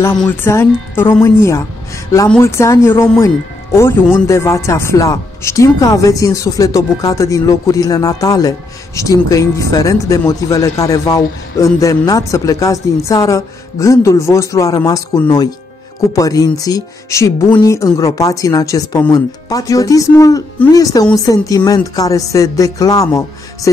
La mulți ani, România! La mulți ani, români! Oriunde v-ați afla, știm că aveți în suflet o bucată din locurile natale, știm că indiferent de motivele care v-au îndemnat să plecați din țară, gândul vostru a rămas cu noi, cu părinții și bunii îngropați în acest pământ. Patriotismul nu este un sentiment care se declamă, se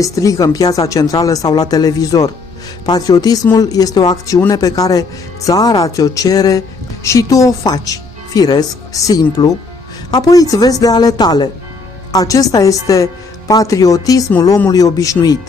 strigă în piața centrală sau la televizor. Patriotismul este o acțiune pe care țara ți-o cere și tu o faci, firesc, simplu, apoi îți vezi de ale tale. Acesta este patriotismul omului obișnuit,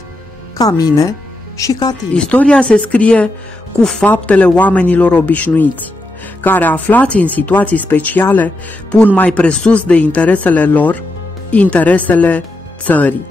ca mine și ca tine. Istoria se scrie cu faptele oamenilor obișnuiți, care aflați în situații speciale pun mai presus de interesele lor interesele țării.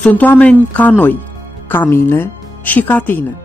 Sunt oameni ca noi, ca mine și ca tine.